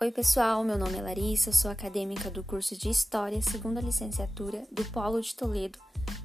Oi, pessoal, meu nome é Larissa, sou acadêmica do curso de História, segunda licenciatura do Polo de Toledo,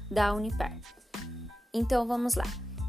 da Unipar. Então, vamos lá.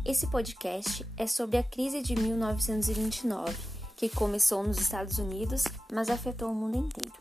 Esse podcast é sobre a crise de 1929, que começou nos Estados Unidos, mas afetou o mundo inteiro.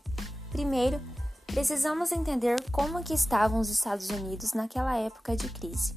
Primeiro, precisamos entender como que estavam os Estados Unidos naquela época de crise.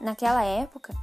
Naquela época,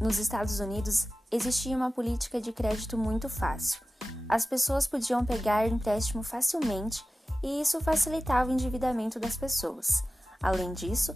nos Estados Unidos, existia uma política de crédito muito fácil as pessoas podiam pegar empréstimo facilmente e isso facilitava o endividamento das pessoas. Além disso,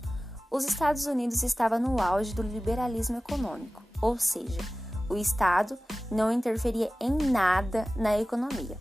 os Estados Unidos estavam no auge do liberalismo econômico, ou seja, o Estado não interferia em nada na economia.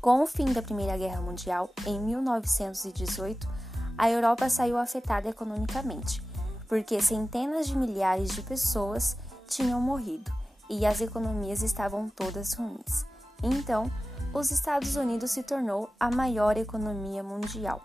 Com o fim da Primeira Guerra Mundial, em 1918, a Europa saiu afetada economicamente, porque centenas de milhares de pessoas tinham morrido e as economias estavam todas ruins. Então, os Estados Unidos se tornou a maior economia mundial.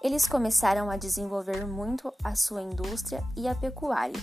Eles começaram a desenvolver muito a sua indústria e a pecuária.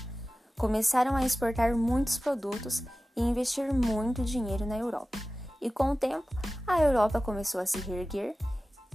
Começaram a exportar muitos produtos e investir muito dinheiro na Europa. E com o tempo, a Europa começou a se reerguer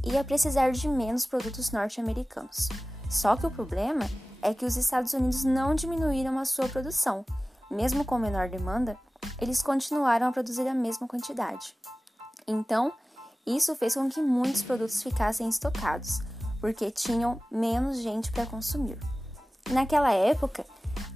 e a precisar de menos produtos norte-americanos. Só que o problema é que os Estados Unidos não diminuíram a sua produção. Mesmo com menor demanda, eles continuaram a produzir a mesma quantidade. Então, isso fez com que muitos produtos ficassem estocados, porque tinham menos gente para consumir. Naquela época,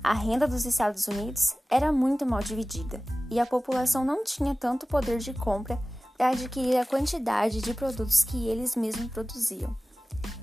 a renda dos Estados Unidos era muito mal dividida e a população não tinha tanto poder de compra para adquirir a quantidade de produtos que eles mesmos produziam.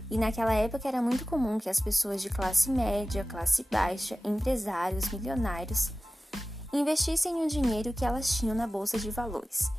E naquela época era muito comum que as pessoas de classe média, classe baixa, empresários, milionários investissem o dinheiro que elas tinham na bolsa de valores.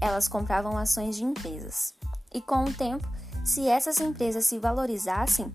Elas compravam ações de empresas. E com o tempo, se essas empresas se valorizassem,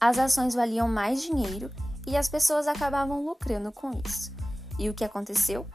as ações valiam mais dinheiro e as pessoas acabavam lucrando com isso. E o que aconteceu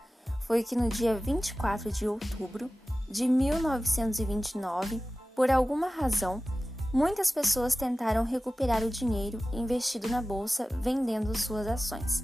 foi que no dia 24 de outubro de 1929, por alguma razão, muitas pessoas tentaram recuperar o dinheiro investido na bolsa vendendo suas ações.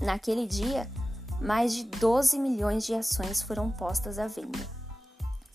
Naquele dia, mais de 12 milhões de ações foram postas à venda.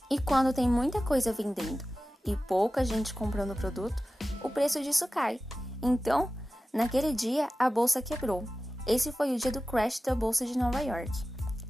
E quando tem muita coisa vendendo e pouca gente comprando o produto, o preço disso cai. Então, naquele dia, a bolsa quebrou. Esse foi o dia do crash da bolsa de Nova York.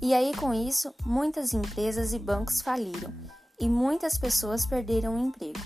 E aí, com isso, muitas empresas e bancos faliram e muitas pessoas perderam o emprego.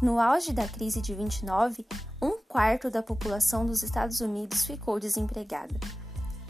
No auge da crise de 29, um quarto da população dos Estados Unidos ficou desempregada.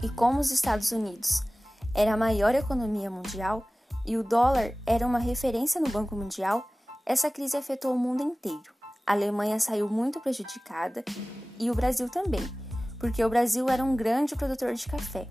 E como os Estados Unidos era a maior economia mundial e o dólar era uma referência no Banco Mundial, essa crise afetou o mundo inteiro. A Alemanha saiu muito prejudicada e o Brasil também, porque o Brasil era um grande produtor de café.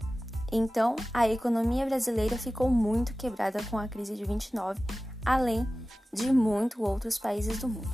Então, a economia brasileira ficou muito quebrada com a crise de 29, além de muitos outros países do mundo.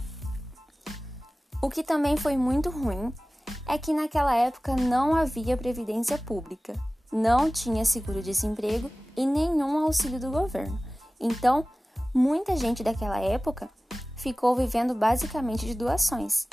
O que também foi muito ruim é que naquela época não havia previdência pública, não tinha seguro-desemprego e nenhum auxílio do governo. Então, muita gente daquela época ficou vivendo basicamente de doações.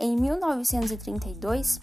Em 1932,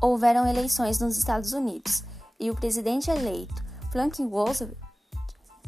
houveram eleições nos Estados Unidos e o presidente eleito, Franklin Roosevelt,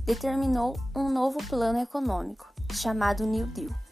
determinou um novo plano econômico, chamado New Deal.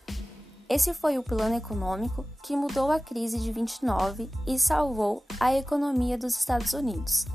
Esse foi o plano econômico que mudou a crise de 29 e salvou a economia dos Estados Unidos.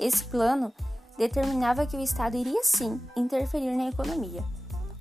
Esse plano determinava que o Estado iria sim interferir na economia.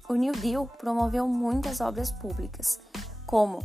O New Deal promoveu muitas obras públicas, como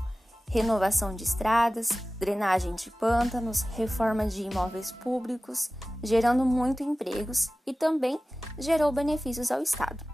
renovação de estradas, drenagem de pântanos, reforma de imóveis públicos, gerando muito empregos e também gerou benefícios ao Estado.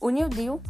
O New Deal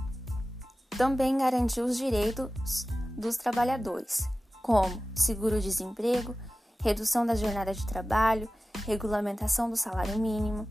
também garantiu os direitos dos trabalhadores, como seguro-desemprego, redução da jornada de trabalho, regulamentação do salário mínimo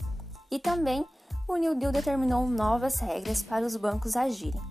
e também o New Deal determinou novas regras para os bancos agirem,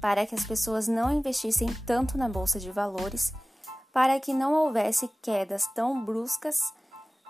para que as pessoas não investissem tanto na bolsa de valores, para que não houvesse quedas tão bruscas,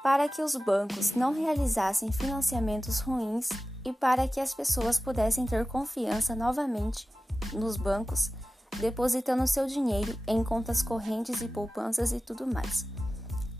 para que os bancos não realizassem financiamentos ruins e para que as pessoas pudessem ter confiança novamente nos bancos, depositando seu dinheiro em contas correntes e poupanças e tudo mais.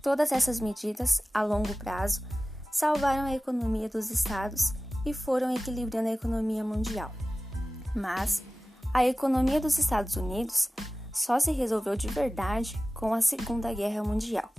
Todas essas medidas, a longo prazo, salvaram a economia dos estados e foram equilibrando a economia mundial. Mas a economia dos Estados Unidos só se resolveu de verdade com a Segunda Guerra Mundial,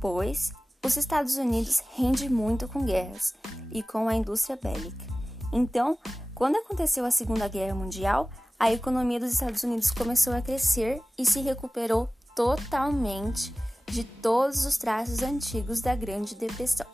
pois os Estados Unidos rende muito com guerras e com a indústria bélica. Então, quando aconteceu a Segunda Guerra Mundial, a economia dos Estados Unidos começou a crescer e se recuperou totalmente de todos os traços antigos da Grande Depressão.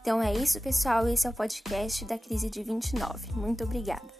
Então é isso, pessoal. Esse é o podcast da crise de 29. Muito obrigada.